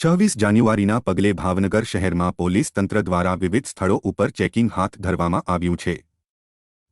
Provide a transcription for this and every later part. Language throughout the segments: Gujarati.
છવ્વીસ જાન્યુઆરીના પગલે ભાવનગર શહેરમાં પોલીસ તંત્ર દ્વારા વિવિધ સ્થળો ઉપર ચેકિંગ હાથ ધરવામાં આવ્યું છે.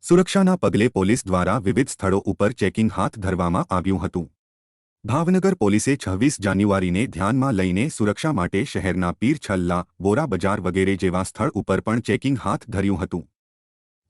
સુરક્ષાના પગલે પોલીસ દ્વારા વિવિધ સ્થળો ઉપર ચેકિંગ હાથ ધરવામાં આવ્યું હતું. ભાવનગર પોલીસે છવ્વીસ જાન્યુઆરીને ધ્યાનમાં લઈને સુરક્ષા માટે શહેરના પીર છલ્લા બોરા બજાર વગેરે જેવા સ્થળ ઉપર પણ ચેકિંગ હાથ ધર્યું હતું.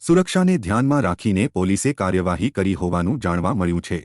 સુરક્ષાને ધ્યાનમાં રાખીને પોલીસે કાર્યવાહી કરી હોવાનું જાણવા મળ્યું છે.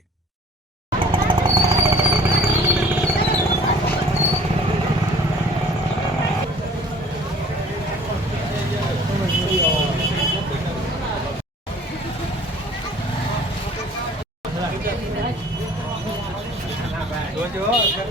જોજો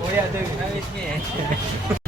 ઓયા દેવી નવી